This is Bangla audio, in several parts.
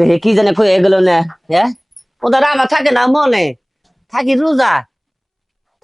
দেখে কি জানে কয়ে গেল না হ্যাঁ ওদের থাকে না মনে? থাকি রোজা?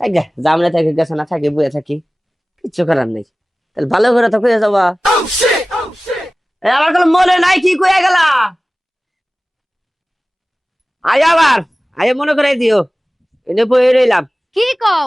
থাকে জামলে থাকে গেছে না থাকি বয়ে থাকি। কিচ্ছু করার নেই। তাহলে ভালো করে তো কয়ে যাবা। আমার কোনো মনে নাই কি কয়ে গেলা। আয় আবার আয় মনে করে দিও। এনে বয়ে রইলাম। কি কও?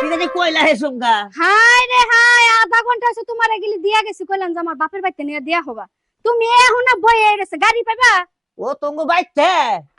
ঠিক কইলা হে সুমকা হাই রে হাই আধা ঘণ্টা আছে তোমার গেলি দিয়া গেছি। কইলাম যে আমার বাপের বাড়িতে নিয়ে দিয়া হবা। তুমি এখন বয়ে এসে গাড়ি পাবা ও তঙ্গ বাইতে।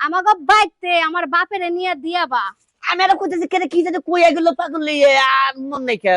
আমাকে বাইতে আমার বাপের নিয়ে দিয়াবা। আমি আর কইতেছি কেন কি জানি কইয়া গেল পাগল আর মন নাই কে।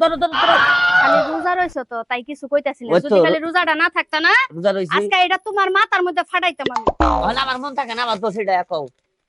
ধরো ধরো খালি রোজা রইছো তো তাই কিছু কইতাছি না। যদি খালি রোজাটা না থাকতা না রোজা রইছি। আজকে এটা তোমার মাথার মধ্যে ফাটাইতাম আমি। হলে আমার মন থাকে না আমার তো সেটা কও।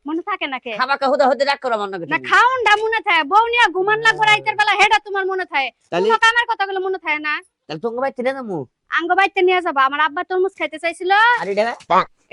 মনে থাকে না কে? খাবাকা হতে হতে রাগ করো নাকি না খাউন ডা মনে থাকে বউ নিয়ে ঘুমান লাগবে রাইতের বেলা হেডা তোমার মনে থাকে তোমাকে আমার কথাগুলো মনে থাকে না? তাহলে তঙ্গ বাইতে না যাব। আঙ্গ বাইতে নিয়ে যাবা। আমার আব্বা তরমুজ খাইতে চাইছিল। আর এটা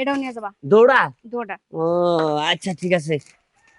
এটাও নিয়ে যাবা। দৌড়া? দোটা ও আচ্ছা ঠিক আছে।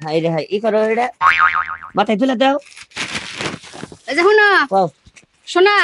হাই রে হাই ই করো এটা। মাথায় তুলে দাও। এই যে শুনো। শোনা।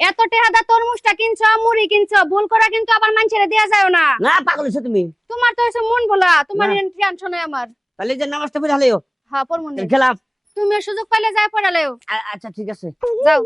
এত টেহাদা তরমুজটা কিনছো মুড়ি কিনছো ভুল করা কিন্তু আবার মানুষের দেয়া যায় না। না পাগল হইছো তুমি। তোমার তো হচ্ছে মন বলা তোমার। টেনশন আমার। তাহলে যে নামাজটা পড়ে হালেও হ্যাঁ পরমুন খেলাম। তুমি সুযোগ পাইলে যায় পড়ালেও আচ্ছা ঠিক আছে। যাও।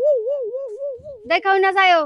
দেখাও না যাও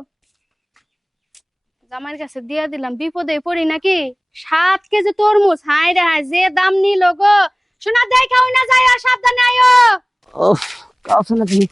জামাইয়ের কাছে দিয়ে দিলাম বিপদে পড়ি নাকি? সাত কেজি তরমুজ হাই রে হাই যে দাম নিল গো। শোনা দেখাও না যায় সাবধানে আয়ো। ও কাউছে না তুমি।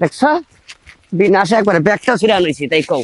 দেখছ? বিনাশে একবারে ব্যাগটা ছিঁড়ে আনাইছি তাই কও।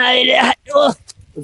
আই ও।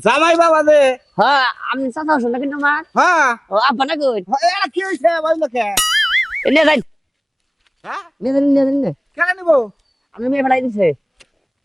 জামাই বাবা দে হ্যাঁ আমি চাচা শুন না কিন্তু হ্যাঁ। ও আব্বা না কই এটা কি হইছে বল এনে যাই। হ্যাঁ? নে নে নে নে কেন নিব? আমি মেয়ে ফেলাই দিছে।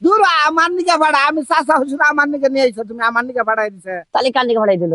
দূর আমার নিকে ভাড়া। আমি চাচা হুজুর আমার নিকে নিয়ে আইছো। তুমি আমার নিকে ভাড়াই দিছে। তালি কান দিকে ফেলাই দিল?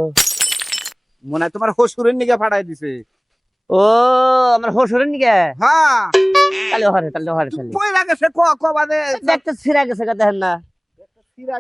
মনে হয় তোমার শ্বশুরের নিকে ভাড়াই দিছে। ও আমার হসুরের নিকে? হ্যাঁ। তাহলে হরে তাহলে হরে তাহলে। কই লাগে সে ক ক বাদে। ব্যাগটা ছিঁড়া গেছে গা দেখেন না।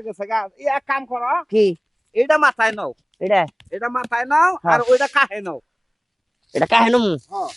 গেছে গা। এক কাম করো। কি? এটা মাথায় নাও। এটা? এটা মাথায় নাও আর ওইটা কাহে নাও। এটা কাহে নম? হ্যাঁ।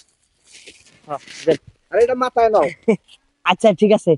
আর এটা মাথায় নাও। আচ্ছা ঠিক আছে।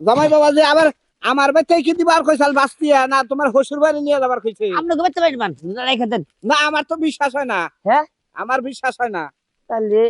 জামাই বাবা যে আবার আমার বাড়িতে কি দিবার কইছাল বাস্তিয়া না তোমার শ্বশুর বাড়ি নিয়ে যাবার কইছে। আপনি ঘুমাতে পারবেন রেখে মান না আমার তো বিশ্বাস হয় না। হ্যাঁ? আমার বিশ্বাস হয় না। তাহলে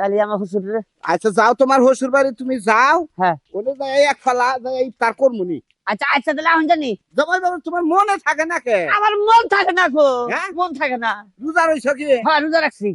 তাহলে আমার শ্বশুরের আচ্ছা যাও তোমার শ্বশুর বাড়ি তুমি যাও। হ্যাঁ। যাই এক ফালা যাই ইফতার করমুনি আচ্ছা আচ্ছা তাহলে আমি জানি। জামাই বাবা তোমার মনে থাকে না কে? আমার মন থাকে না গো। হ্যাঁ? মন থাকে না। রোজা রইছ কি? হ্যাঁ রোজা রাখছি।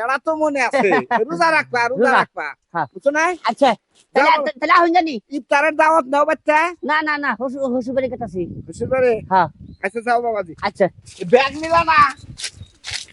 এরা তো মনে আছে। রোজা রাখবা রোজা রোজা। রাখবা। হ্যাঁ। বুঝছ না? আচ্ছা তাহলে। জানি। ইফতারের দাওয়াত নাও বাচ্চা। না না না হসু বাড়ি কাটাছি শ্বশুর বাড়ি হ্যাঁ। আচ্ছা যাও বাবাজি। আচ্ছা। ব্যাগ নিলা না।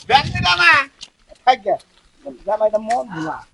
ব্যাগ নিলা না। দিলা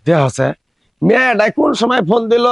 দেয়া আছে মেয়েটা কোন সময় ফোন দিল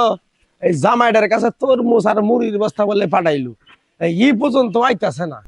এই জামাইটার কাছে তরমুজ আর মুড়ির বস্তা বলে পাঠাইলো। এই ই পর্যন্ত আইতাছে না।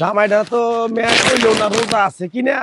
জামাইটা তো মেয়ে কইলো না রোজা আছে কিনা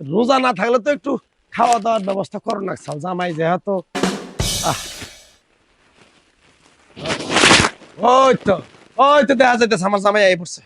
রোজা না থাকলে তো একটু খাওয়া দাওয়ার ব্যবস্থা করো না চাও জামাই যেহেতু। ওই তো ওই তো দেখা যাইতেছে আমার জামাই আই পড়ছে।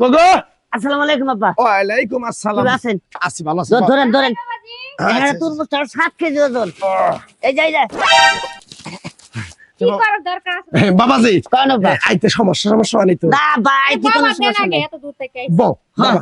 কগো? আসসালামু আলাইকুম আব্বা। ওয়ালাইকুম আসসালাম। কি আছেন? আছি ভালো আছি ধরেন ধরেন। আচ্ছা, এখানে আচ্ছা। চার সাত কেজি ওজন। এই যাই যা। বাবাজি। আইতে সমস্যা সমস্যা আনি তো। হ্যাঁ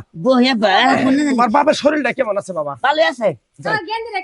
তোমার বাবার শরীরটা কেমন আছে বাবা? ভালো আছে।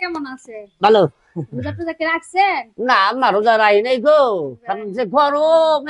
কেমন আছে? ভালো। না আমার রোজা রাই নাই গো। কারণ যে গরম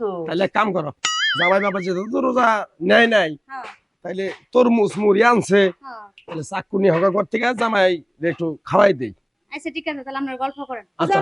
তো। তাহলে কাম করো। জামাই বাবা তো রোজা নেয় নাই। হ্যাঁ। তাইলে তরমুজ মুড়ি আনছে। হ্যাঁ। তাহলে চাকুনি হকা ঘর থেকে জামাই একটু খাওয়াই দেই। আচ্ছা ঠিক আছে তাহলে আমরা গল্প করেন। আচ্ছা।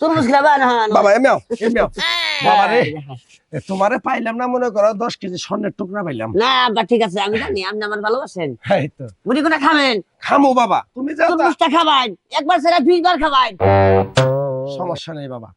তরমুজ খাবা না। বাবা বাবা রে তোমারে পাইলাম না মনে করো দশ কেজি স্বর্ণের টুকরা পাইলাম। না ঠিক আছে আমি জানি আপনি আমার ভালোবাসেন। এই তো। মুড়ি কোনা খাবেন? খামো বাবা তুমি যাও তা। তরমুজটা খাবেন একবার সেটা দুই বার খাবেন সমস্যা নেই বাবা।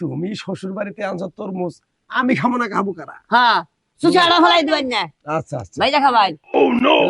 তুমি শ্বশুর বাড়িতে আনছো তরমুজ আমি খাব না খাব কারা? হ্যাঁ। সুচাড়া ফলাই দিবেন না। আচ্ছা আচ্ছা।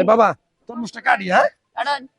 বাবা তরমুজটা কাটি হ্যাঁ?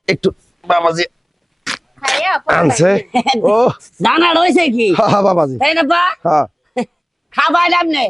একটু বাবাজি। আনছে। ও। দানা রয়েছে কি? বাবাজি। তাই না বা হ্যাঁ খাবাই আপনি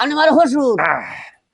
আপনি আমার হসুর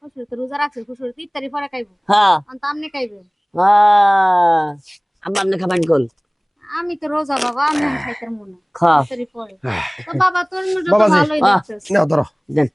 শ্বশুর তো রোজা রাখছে শ্বশুর তো ইফতারি পরে খাইবো। হ্যাঁ অন্ত আমনে খাইবে। হ্যাঁ আমি আপনি খাবেন কল আমি তো রোজা বাবা আমি আম খাইতে মনে। খা। পরে। তো বাবা তোর ভালোই। দেখছিস নাও ধরো। দেন।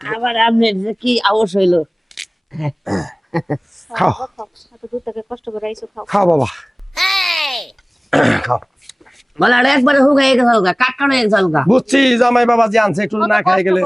আবার আপনার যে কি আওয়াজ হইল? খাও। খাও খাও এত দূর কষ্ট করে আইছো খাও। খাও বাবা। খাও। বলে একবারে হুক হয়ে গেছে কাটকানো হয়ে গেছে বুঝছি জামাই বাবা যে আনছে একটু না খাই গেলে।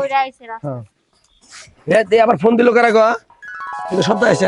হ্যাঁ। দে আবার ফোন দিল কারা গো কিন্তু শব্দ আছে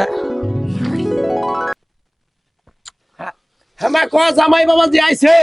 হ্যাঁ মা ক জামাই বাবা যে আইছে?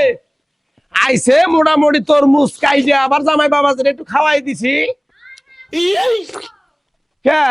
আইছে মোটামুটি তোর মুসকাই যে আবার জামাই বাবা যে একটু খাওয়াই দিছি। কে?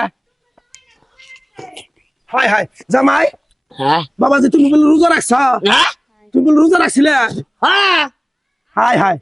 হাই হাই জামাই হ্যাঁ? বাবা যে তুমি বলে রোজা রাখছ? হ্যাঁ? তুমি বলে রোজা রাখছিলে? হ্যাঁ। হাই হাই।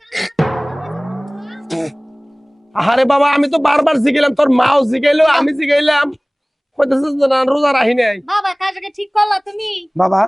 আরে বাবা আমি তো বারবার জিগেলাম তোর মাও জিগাইলো আমি জিগাইলাম। কইতেছে না রোজা রাহি নাই। বাবা কাজকে ঠিক করলা তুমি? বাবা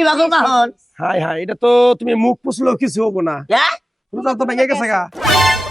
কি বাগল বাহন হাই হাই এটা তো তুমি মুখ পুষলেও কিছু হব না। হ্যাঁ রোজা তো ভেঙে গেছে গা।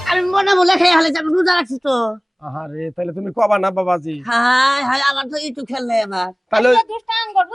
আমি মনে বলে খেয়ে হালে যাব রোজা রাখছি তো। আরে তাহলে তুমি কবা না বাবাজি। হাই হাই আমার তো একটু খেললে আমার তাহলে এত দুষ্ট আঙ্গর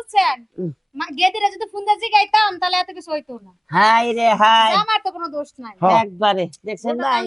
মা গেদিরা যদি ফোন দিয়ে জিগাইতাম তাহলে এত কিছু হইতো না। হাই রে হাই। আমার তো কোনো দোষ নাই। একবারে দেখছেন ভাই?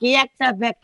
কি একটা ব্যাগ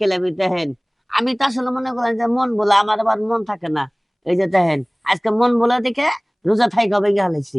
দেখেন আমি তো আসলে মনে করেন যে মন বলে আমার আবার মন থাকে না। এই যে দেখেন আজকে মন বলে দেখে রোজা থাই কবে গিয়ে হালাইছি